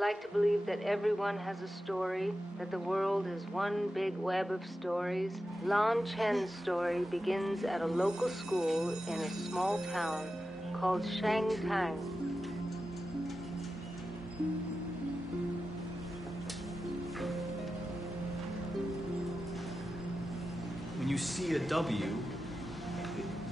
like to believe that everyone has a story, that the world is one big web of stories. Lan Chen's story begins at a local school in a small town called Shangtang. When you see a W,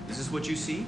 is this what you see?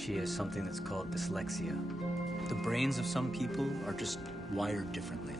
She has something that's called dyslexia. The brains of some people are just wired differently.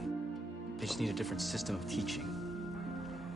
They just need a different system of teaching.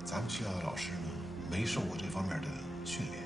咱们学校的老师呢，没受过这方面的训练，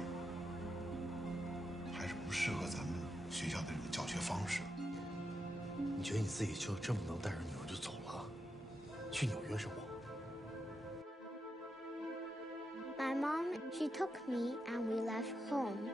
还是不适合咱们学校的这种教学方式。你觉得你自己就这么能带着女儿就走了？去纽约生活？ My mom, she took me and we left home.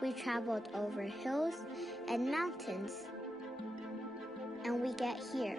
We traveled over hills and mountains. And we get here.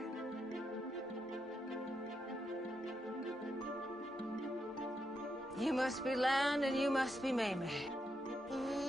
You must be Lan and you must be Mei.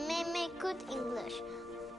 Meme good English.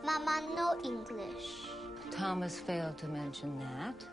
Mama no English. Thomas failed to mention that.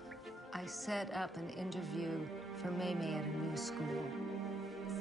I set up an interview for Mei at a new school.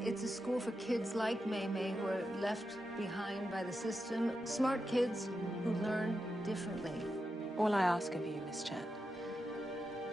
It's a school for kids like Mei Mei who are left behind by the system, smart kids who learn differently. All I ask of you, Miss Chen,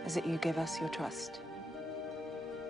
is that you give us your trust.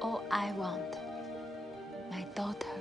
All I want, my daughter,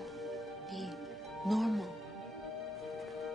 be normal.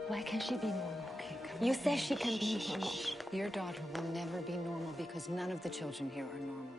Why can't she be normal? Okay, come You on. said she can be normal. Your daughter will never be normal because none of the children here are normal.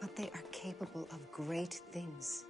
But they are capable of great things.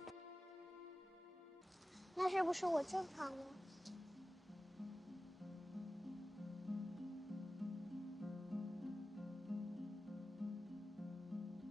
那是不是我正常了？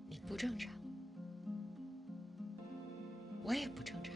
你不正常，我也不正常。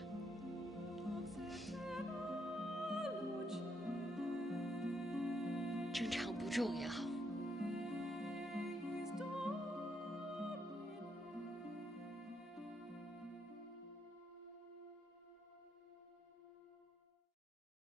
正常不重要。